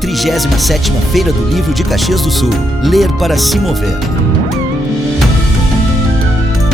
37ª Feira do Livro de Caxias do Sul. Ler para se mover.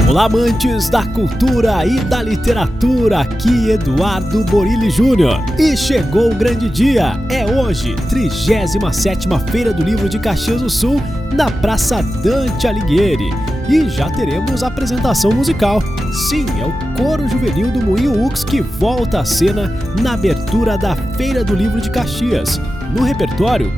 Olá, amantes da cultura e da literatura, aqui Eduardo Borilli Júnior. E chegou o grande dia, é hoje, 37ª Feira do Livro de Caxias do Sul, na Praça Dante Alighieri. E já teremos apresentação musical. Sim, é o coro juvenil do Moinho Ux que volta à cena na abertura da Feira do Livro de Caxias. No repertório,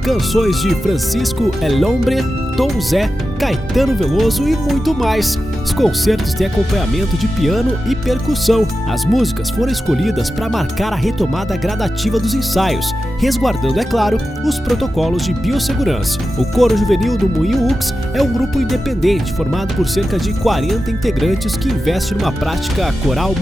canções de Francisco Elombre, Tom Zé, Caetano Veloso e muito mais. Os concertos têm acompanhamento de piano e percussão. As músicas foram escolhidas para marcar a retomada gradativa dos ensaios, resguardando, é claro, os protocolos de biossegurança. O Coro Juvenil do Moinho Ux é um grupo independente formado por cerca de 40 integrantes que investe numa prática coral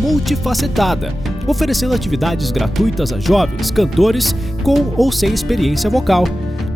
multifacetada, oferecendo atividades gratuitas a jovens cantores com ou sem experiência vocal.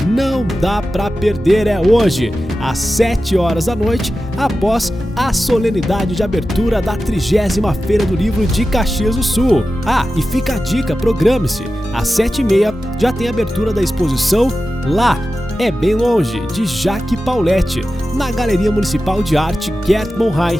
Não dá para perder, é hoje, às 7 horas da noite, após a solenidade de abertura da 30 Feira do Livro de Caxias do Sul. Ah, e fica a dica, programe-se. Às 7h30 já tem abertura da exposição lá. É bem longe, de Jaque Paulette, na Galeria Municipal de Arte Gert Monhai.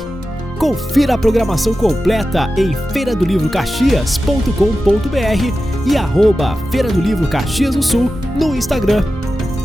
Confira a programação completa em feiradolivrocaxias.com.br e arroba Feira do Livro Caxias do Sul no Instagram.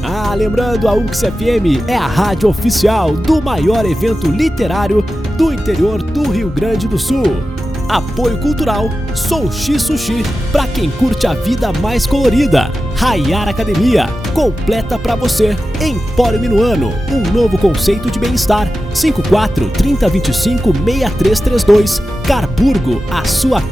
Ah, lembrando, a UX FM é a rádio oficial do maior evento literário do interior do Rio Grande do Sul. Apoio cultural Soushi Sushi, para quem curte a vida mais colorida. Raiar Academia, completa para você. Empório Minuano, um novo conceito de bem-estar. 54 3025 6332. Carburgo, a sua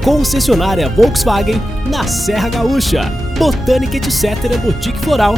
concessionária Volkswagen na Serra Gaúcha. Botânica Etc. Boutique Floral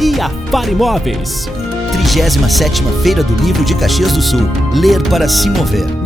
e a Par Imóveis. 37ª Feira do Livro de Caxias do Sul. Ler para se mover.